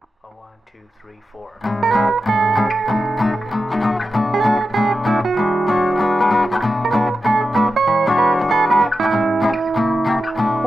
A one, two, three, four.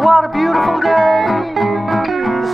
What a beautiful day,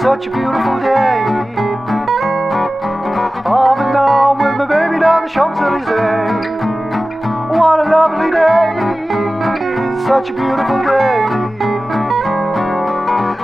such a beautiful day. Arm in arm with my baby down the Champs Elysees. What a lovely day, such a beautiful day.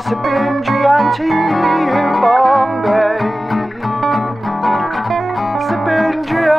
Sipping Chianti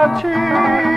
কাছে